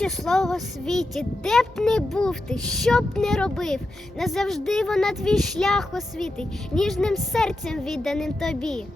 найкраще слово в світі, де б не був ти, що б не робив, назавжди вона твій шлях освітить, ніжним серцем відданим тобі.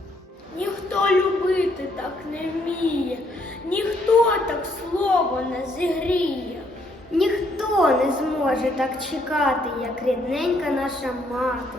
Ніхто любити так не вміє, ніхто так слово не зігріє. Ніхто не зможе так чекати, як рідненька наша мати.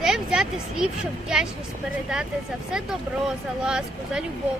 Де взяти слів, щоб вдячність передати за все добро, за ласку, за любов,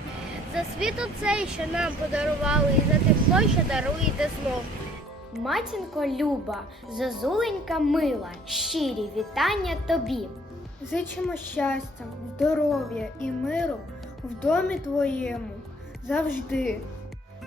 за світ оцей, що нам подарували, і за тепло, що даруєте знов. Матінко Люба, зозуленька мила, щирі вітання тобі. Зичимо щастя, здоров'я і миру в домі твоєму завжди.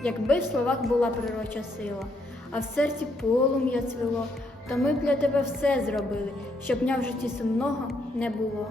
Якби в словах була пророча сила, а в серці полум'я цвіло, то ми б для тебе все зробили, щоб дня в житті сумного не було.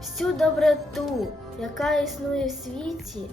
всю доброту, яка існує в світі,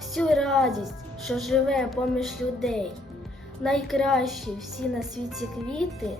всю радість, що живе поміж людей. Найкращі всі на світі квіти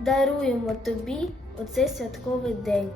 даруємо тобі у цей святковий день.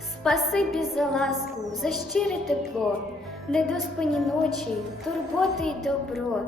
Спасибі за ласку, за щире тепло, недоспані ночі, турботи й добро,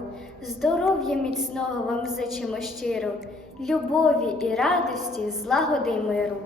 здоров'я міцного вам зичимо щиро, любові і радості, злагоди й миру.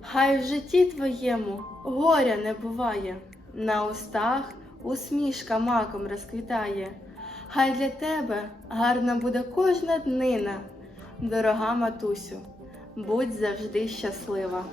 Хай в житті твоєму горя не буває, на устах усмішка маком розквітає. Хай для тебе гарна буде кожна днина, дорога матусю, будь завжди щаслива.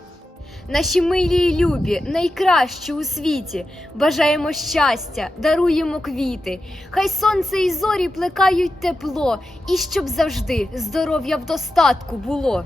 Наші милі й любі, найкращі у світі. Бажаємо щастя, даруємо квіти. Хай сонце і зорі плекають тепло, і щоб завжди здоров'я в достатку було.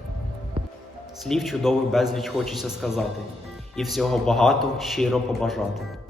Слів чудових безліч хочеться сказати, і всього багато щиро побажати.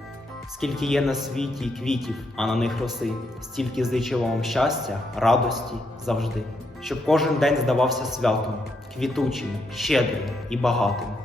Скільки є на світі квітів, а на них роси, стільки зичила вам щастя, радості завжди, щоб кожен день здавався святом, квітучим, щедрим і багатим.